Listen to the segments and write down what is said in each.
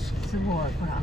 すごいほら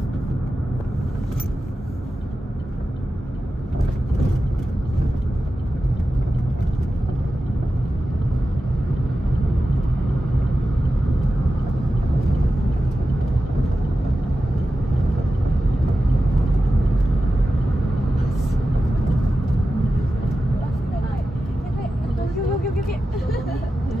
オッケーオッケー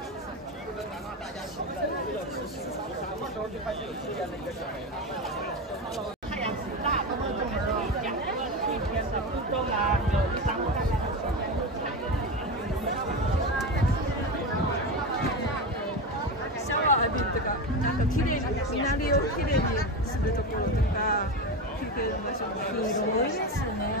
綺麗に、身なりを綺麗にするところとか、休憩場所が広いですね、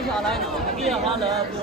接下来变化了对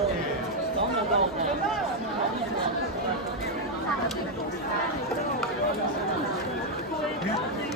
等等到的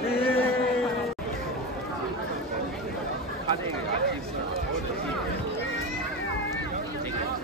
嗯好这个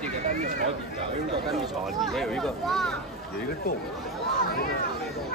这个单面朝底下因为叫单面朝底下有一个有一个洞。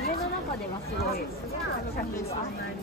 家の中ではすごい。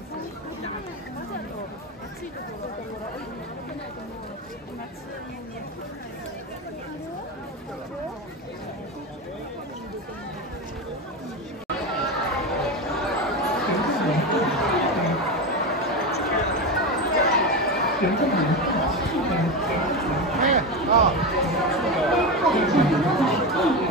Kiểu.